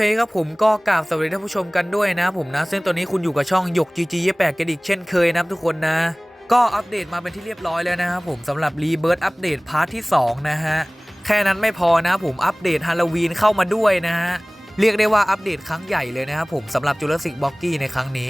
เคครับผมก็กราบสวัสดีท่านผู้ชมกันด้วยนะผมนะ ซึ่งตอนนี้คุณอยู่กับช่องหยก GG แปกันอีกเช่นเคยนะทุกคนนะ ก็อัปเดตมาเป็นที่เรียบร้อยแล้วนะครับผมสำหรับรีเบิร์ a อัปเดตพาร์ทที่ 2 นะฮะ แค่นั้นไม่พอนะผมอัปเดตฮาโลวีนเข้ามาด้วยนะฮะ เรียกได้ว่าอัปเดตครั้งใหญ่เลยนะครับผมสำหรับจูเลสิกบ็อกกี้ในครั้งนี้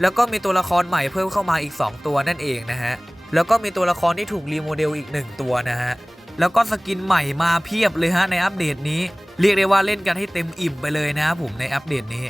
แล้วก็มีตัวละครใหม่เพิ่มเข้ามาอีก 2 ตัวนั่นเองนะฮะแล้วก็มีตัวละครที่ถูกรีโมเดลอีก 1 ตัวนะฮะแล้วก็สกินใหม่มาเพียบเลยฮะในอัปเดตนี้ เรียกได้ว่าเล่นกันให้เต็มอิ่มไปเลยนะครับผมในอัปเดตนี้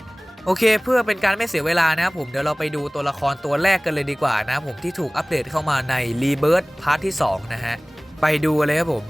โอเค เพื่อเป็นการไม่เสียเวลานะครับผมเดี๋ยวเราไปดูตัวละครตัวแรกกันเลยดีกว่านะครับผมที่ถูกอัปเดตเข้ามาใน Rebirth พาร์ทที่ 2 นะฮะ ไปดูเลยครับผม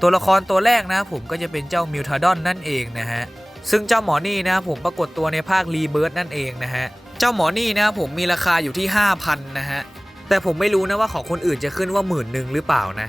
ตัวละครตัวแรกนะผมก็จะเป็นเจ้ามิวทาดอนนั่นเองนะฮะ ซึ่งเจ้าหมอนี่นะผมปรากฏตัวในภาค Rebirth นั่นเองนะฮะ เจ้าหมอนี่นะผมมีราคาอยู่ที่ 5,000 นะฮะ แต่ผมไม่รู้นะว่าของคนอื่นจะขึ้นว่าหมื่นหนึ่งหรือเปล่านะ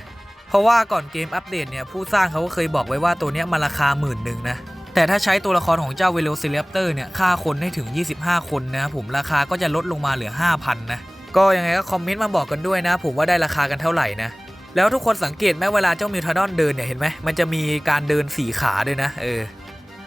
เพราะว่าก่อนเกมอัปเดตเนี่ยผู้สร้างเขาก็เคยบอกไว้ว่าตัวเนี้ยมันราคาหมื่นหนึ่งนะแต่ถ้าใช้ตัวละครของเจ้าเวโ c ซิเลปเตอร์เนี่ยฆ่าคนให้ถึง 25 คนนะครับผมราคาก็จะลดลงมาเหลือ 5,000นะก็ยังไงก็คอมเมนต์มาบอกกันด้วยนะ ผมว่าได้ราคากันเท่าไหร่นะแล้วทุกคนสังเกตไหมเวลาเจ้ามิวทาดอนเดินเนี่ยเห็นไหมมันจะมีการเดินสีขาด้วยนะเออ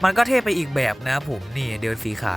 มันก็เท่ไปอีกแบบนะผมนี่เดินสีขา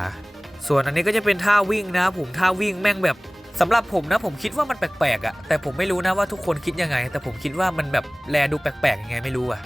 ส่วนอันนี้ก็จะเป็นท่าวิ่งนะผมท่าวิ่งแม่งแบบ สำหรับผมนะผมคิดว่ามันแปลกๆอะ่ะแต่ผมไม่รู้นะว่าทุกคนคิดยังไง แต่ผมคิดว่ามันแบบแลดูแปลกๆยังไงไม่รู้อะ่ะ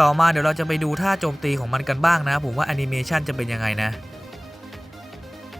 ต่อมาเดี๋ยวเราจะไปดูท่าโจมตีของมันกันบ้างนะ ผมว่าแอนิเมชันจะเป็นยังไงนะ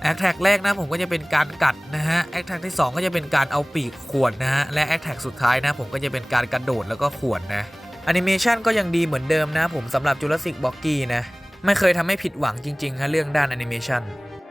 แอคแท็กแรกนะผมก็จะเป็นการกัดนะฮะแอคแท็กที่ 2 ก็จะเป็นการเอาปีกข่วนนะฮะและแอคแท็กสุดท้ายนะผมก็จะเป็นการกระโดดแล้วก็ข่วนนะแอนิเมชันก็ยังดีเหมือนเดิมนะผมสำหรับจูราสสิกบ็อกกี้นะ ไม่เคยทำให้ผิดหวังจริงๆฮะเรื่องด้านแอนิเมชัน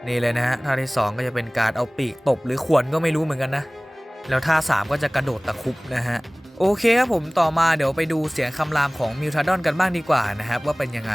นี่เลยนะฮะท่าที่ 2 ก็จะเป็นการเอาปีกตบหรือขวนก็ไม่รู้เหมือนกันนะ แล้วท่า 3 ก็จะกระโดดตะคุบนะฮะ โอเคครับผมต่อมาเดี๋ยวไปดูเสียงคำรามของมิวทาดอนกันบ้างดีกว่านะครับว่าเป็นยังไง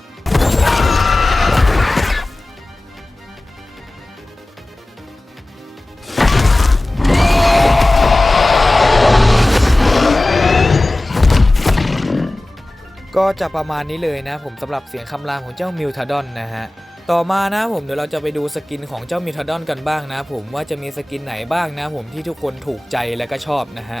ก็จะประมาณนี้เลยนะผมสำหรับเสียงคำรามของเจ้ามิวทาดอนนะฮะต่อมานะผมเดี๋ยวเราจะไปดูสกินของเจ้ามิวทาดอนกันบ้างนะผมว่าจะมีสกินไหนบ้างนะผมที่ทุกคนถูกใจและก็ชอบนะฮะ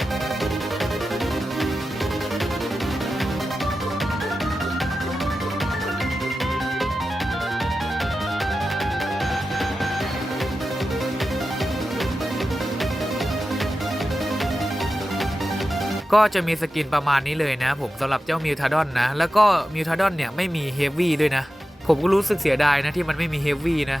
ก็จะมีสกินประมาณนี้เลยนะ ผมสำหรับเจ้ามิวทาดอนนะ แล้วก็มิวทาดอนเนี่ยไม่มีเฮฟวี่ด้วยนะ ผมก็รู้สึกเสียดายนะที่มันไม่มีเฮฟวี่นะ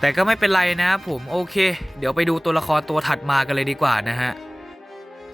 แต่ก็ไม่เป็นไรนะผมโอเค เดี๋ยวไปดูตัวละครตัวถัดมากันเลยดีกว่านะฮะ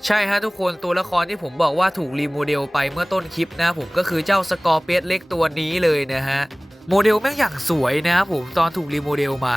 ใช่ฮะทุกคนตัวละครที่ผมบอกว่าถูกรีโมเดลไปเมื่อต้นคลิปนะ ผมก็คือเจ้าสกอร์เปียสเล็กตัวนี้เลยนะฮะโมเดลแม่งอย่างสวยนะผมตอนถูกรีโมเดลมา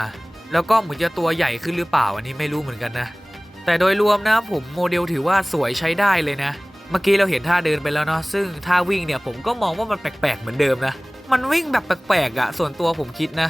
แล้วก็เหมือนจะตัวใหญ่ขึ้นหรือเปล่าอันนี้ไม่รู้เหมือนกันนะ แต่โดยรวมนะผมโมเดลถือว่าสวยใช้ได้เลยนะ เมื่อกี้เราเห็นท่าเดินไปแล้วเนาะซึ่งท่าวิ่งเนี่ยผมก็มองว่ามันแปลกๆเหมือนเดิมนะ มันวิ่งแบบแปลกๆอะ่ะส่วนตัวผมคิดนะ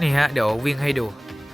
นี่ฮะเดี๋ยววิ่งให้ดู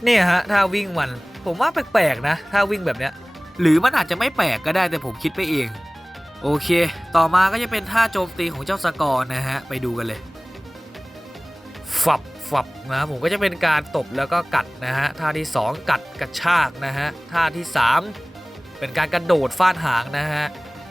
เนี่ยฮะท่าวิ่งมัน ผมว่าแปลกๆนะท่าวิ่งแบบเนี้ย หรือมันอาจจะไม่แปลกก็ได้แต่ผมคิดไปเอง โอเค ต่อมาก็จะเป็นท่าโจมตีของเจ้าสกอร์นะฮะไปดูกันเลย ฝับับนะผมก็จะเป็นการตบแล้วก็กัดนะฮะท่าที่ 2 กัดกระชากนะฮะท่าที่ 3 เป็นการกระโดดฟาดหางนะฮะ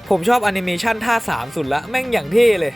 ผมชอบแอนิเมชันท่า 3 สุดละแม่งอย่างเท่เลย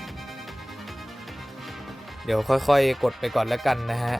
เดี๋ยวค่อยๆ กดไปก่อนแล้วกันนะฮะ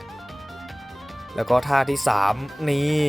แล้วก็ท่าที่ 3 นี่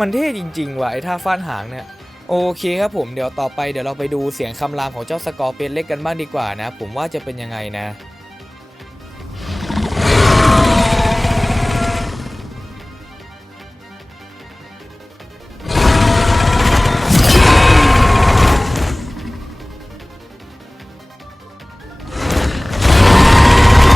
มันเท่จริงๆว่ะไอ้ท่าฟาดหางเนี่ยโอเคครับผมเดี๋ยวต่อไปเดี๋ยวเราไปดูเสียงคำรามของเจ้าสกอร์เปียนเล็กกันบ้างดีกว่านะ ผมว่าจะเป็นยังไงนะ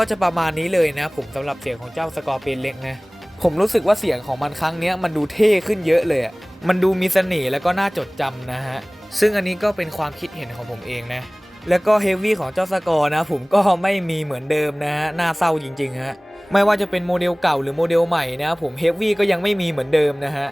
ก็จะประมาณนี้เลยนะ ผมสำหรับเสียงของเจ้าสกอร์เปียนเล็กนะผมรู้สึกว่าเสียงของมันครั้งนี้มันดูเท่ขึ้นเยอะเลยอะมันดูมีเสน่ห์แล้วก็น่าจดจำนะฮะซึ่งอันนี้ก็เป็นความคิดเห็นของผมเองนะแล้วก็เฮฟวี่ของเจ้าสกอร์นะ ผมก็ไม่มีเหมือนเดิมนะฮะน่าเศร้าจริงๆฮะไม่ว่าจะเป็นโมเดลเก่าหรือโมเดลใหม่นะผมเฮฟวี่ก็ยังไม่มีเหมือนเดิมนะฮะ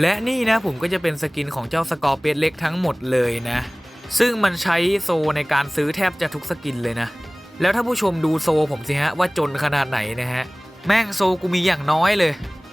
และนี่นะผมก็จะเป็นสกินของเจ้าสกอร์เปียเล็กทั้งหมดเลยนะ ซึ่งมันใช้โซในการซื้อแทบจะทุกสกินเลยนะ แล้วถ้าผู้ชมดูโซผมสิฮะว่าจนขนาดไหนนะฮะแม่งโซกูมีอย่างน้อยเลย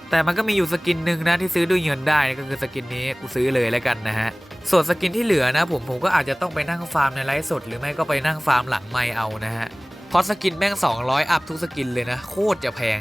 แต่มันก็มีอยู่สกินหนึ่งนะที่ซื้อด้วยเงินได้ก็คือสกินนี้กูซื้อเลยแล้วกันนะฮะส่วนสกินที่เหลือนะผมผมก็อาจจะต้องไปนั่งฟาร์มในไลฟ์สด หรือไม่ก็ไปนั่งฟาร์มหลังไมค์เอานะฮะเพราะสกินแม่ง 200 อัพทุกสกินเลยนะ โคตรจะแพง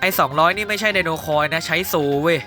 ไอ้ 200 นี่ไม่ใช่ไดโนคอยนะ ใช้โซเว้ย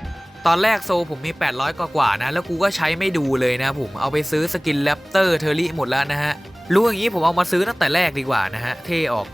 ตอนแรกโซผมมี 800 กว่ากว่านะ แล้วกูก็ใช้ไม่ดูเลยนะผม เอาไปซื้อสกินแรปเตอร์เทอรี่หมดแล้วนะฮะ รู้อย่างนี้ผมเอามาซื้อตั้งแต่แรกดีกว่านะฮะเท่ออก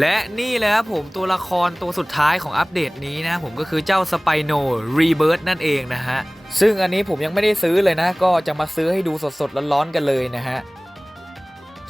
และนี่แหละครับผมตัวละครตัวสุดท้ายของอัปเดตนี้นะผมก็คือเจ้าสไปโนรีเบิร์นั่นเองนะฮะซึ่งอันนี้ผมยังไม่ได้ซื้อเลยนะ ก็จะมาซื้อให้ดูสดๆร้อนๆกันเลยนะฮะ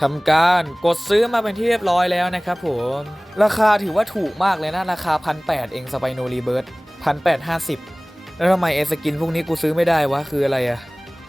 ทำการกดซื้อมาเป็นที่เรียบร้อยแล้วนะครับผม ราคาถือว่าถูกมากเลยนะ ราคาพันแเองสไปโนรีเบิร์ตพันแปดห้าสิบแล้วทำไมเอสกินพวกนี้กูซื้อไม่ได้วะ คืออะไรอะ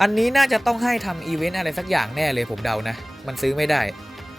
อันนี้น่าจะต้องให้ทำอีเวนต์อะไรสักอย่างแน่เลยผมเดานะ มันซื้อไม่ได้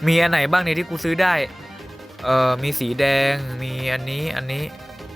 มีอันไหนบ้างเนี่ยที่กูซื้อได้ เอ่อ มีสีแดง มีอันนี้ อันนี้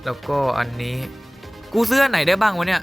แล้วก็อันนี้ กูซื้ออันไหนได้บ้างวะเนี่ย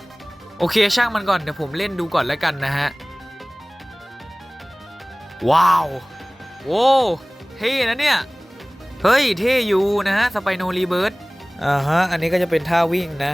โอเคช่างมันก่อน เดี๋ยวผมเล่นดูก่อนแล้วกันนะฮะ ว้าว โว้เท่นะเนี่ย เฮ้ย เท่อยู่นะฮะ สไปโนรีเบิร์ดอ่าฮะ อันนี้ก็จะเป็นท่าวิ่งนะ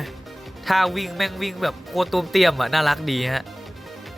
ท่าวิ่งแม่งวิ่งแบบโคตรตูมเตียมอะ น่ารักดีฮะ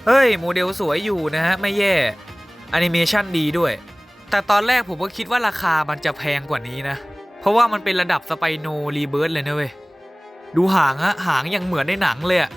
เฮ้ย โมเดลสวยอยู่นะฮะ ไม่แย่ แอนิเมชันดีด้วย แต่ตอนแรกผมก็คิดว่าราคามันจะแพงกว่านี้นะ เพราะว่ามันเป็นระดับสไปโนรีเบิร์ดเลยนะเว้ย ดูหางอะหางยังเหมือนในหนังเลยอะ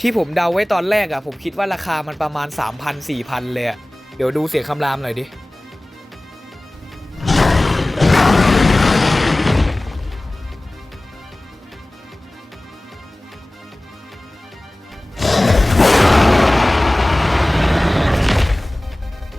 ที่ผมเดาไว้ตอนแรกอะผมคิดว่าราคามันประมาณ 3,000 4,000 เลยอะเดี๋ยวดูเสียงคำรามหน่อยดิ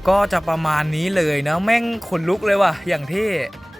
ก็จะประมาณนี้เลยนะแม่งขนลุกเลยว่ะ อย่างที่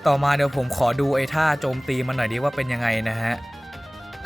ต่อมาเดี๋ยวผมขอดูไอ้ท่าโจมตีมันหน่อยดิว่าเป็นยังไงนะฮะ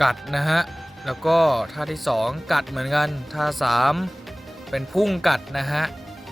กัดนะฮะ แล้วก็ท่าที่ 2 กัดเหมือนกัน ท่า 3 เป็นพุ่งกัดนะฮะ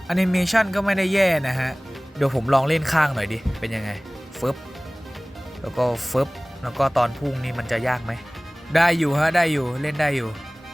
แอนิเมชันก็ไม่ได้แย่นะฮะ เดี๋ยวผมลองเล่นข้างหน่อยดิ เป็นยังไงฟึบแล้วก็ฟึบแล้วก็ตอนพุ่งนี่มันจะยากไหม ได้อยู่ฮะ ได้อยู่เล่นได้อยู่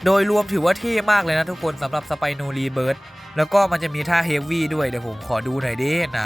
โดยรวมถือว่าเท่มากเลยนะทุกคนสำหรับสไปโนรีเบิร์ด แล้วก็มันจะมีท่าเฮฟวี่ด้วยเดี๋ยวผมขอดูหน่อยดิไหน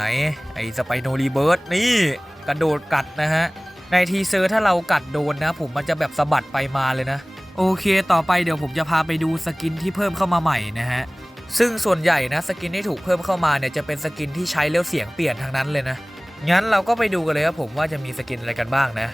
ไอ้สไปโนรีเบิร์ดนี่กระโดดกัดนะฮะ ในทีเซอร์ถ้าเรากัดโดนนะ ผมมันจะแบบสะบัดไปมาเลยนะ โอเค ต่อไปเดี๋ยวผมจะพาไปดูสกินที่เพิ่มเข้ามาใหม่นะฮะ ซึ่งส่วนใหญ่นะสกินที่ถูกเพิ่มเข้ามาเนี่ยจะเป็นสกินที่ใช้แล้วเสียงเปลี่ยนทั้งนั้นเลยนะงั้นเราก็ไปดูกันเลยครับผมว่าจะมีสกินอะไรกันบ้างนะ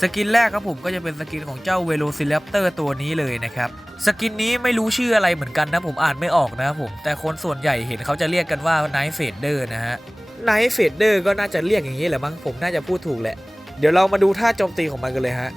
สกินแรกครับผมก็จะเป็นสกินของเจ้าเวโรซิ r ปเตอร์ตัวนี้เลยนะครับสกินนี้ไม่รู้ชื่ออะไรเหมือนกันนะผมอ่านไม่ออกนะครับผมแต่คนส่วนใหญ่เห็นเขาจะเรียกกันว่าไนท์เฟดเดอร์นะฮะไนท์เฟดเดอร์ก็น่าจะเรียกอย่างนี้แหละมั้งผมน่าจะพูดถูกแหละ เดี๋ยวเรามาดูท่าโจมตีของมันกันเลยฮะ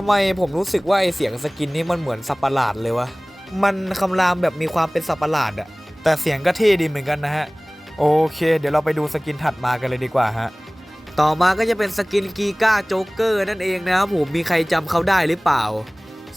ทำไมผมรู้สึกว่าไอเสียงสกินนี้มันเหมือนสับประหลาดเลยวะ มันคำรามแบบมีความเป็นสับประหลาดอะแต่เสียงก็เท่ดีเหมือนกันนะฮะ โอเค เดี๋ยวเราไปดูสกินถัดมากันเลยดีกว่าฮะ ต่อมาก็จะเป็นสกินกีก้าโจ๊กเกอร์นั่นเองนะครับผมมีใครจำเขาได้หรือเปล่า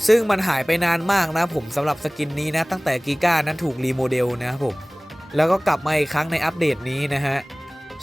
ซึ่งมันหายไปนานมากนะผมสำหรับสกินนี้นะตั้งแต่กีก้านั้นถูกรีโมเดลนะครับผมแล้วก็กลับมาอีกครั้งในอัปเดตนี้นะฮะ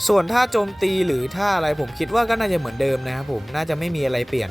ส่วนท่าโจมตีหรือท่าอะไรผมคิดว่าก็น่าจะเหมือนเดิมนะครับผมน่าจะไม่มีอะไรเปลี่ยน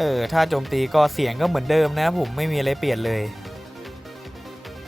เออ ถ้าโจมตีก็เสียงก็เหมือนเดิมนะผมไม่มีอะไรเปลี่ยนเลย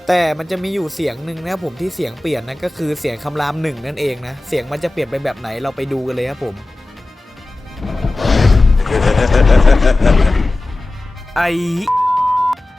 แต่มันจะมีอยู่เสียงหนึ่งนะผมที่เสียงเปลี่ยนนั่นก็คือเสียงคำรามหนึ่งนั่นเองนะ เสียงมันจะเปลี่ยนไปแบบไหนเราไปดูกันเลยครับผมไอ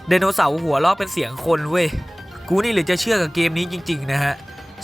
ไดโนเสาร์หัวล้อเป็นเสียงคนเว้ย กูนี่หรือจะเชื่อกับเกมนี้จริง ๆ นะฮะ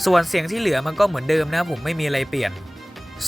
ส่วนเสียงที่เหลือมันก็เหมือนเดิมนะผมไม่มีอะไรเปลี่ยน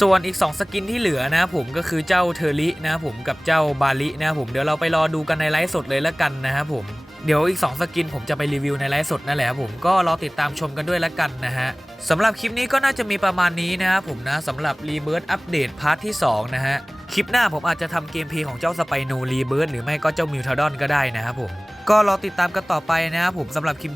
ส่วนอีก 2 สกินที่เหลือนะผมก็คือเจ้าเทอรินะผมกับเจ้าบาลินะผมเดี๋ยวเราไปรอดูกันในไลฟ์สดเลยละกันนะครับผมเดี๋ยวอีก 2 สกินผมจะไปรีวิวในไลฟ์สดนั่นแหละครับผมก็รอติดตามชมกันด้วยละกันนะฮะสำหรับคลิปนี้ก็น่าจะมีประมาณนี้นะครับผมนะสำหรับรีเบิร์อัปเดตพาร์ทที่ 2 นะฮะคลิปหน้าผมอาจจะทำเกมเพย์ของเจ้าสไปโนรีเบิร์ดหรือไม่ก็เจ้ามิวทาดอนก็ได้นะครับผมก็รอติดตามกันต่อไปนะครับผมสำหรับคลิป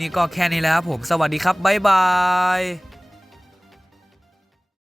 นี้ก็แค่นี้แล้วครับผมสวัสดีครับบ๊ายบาย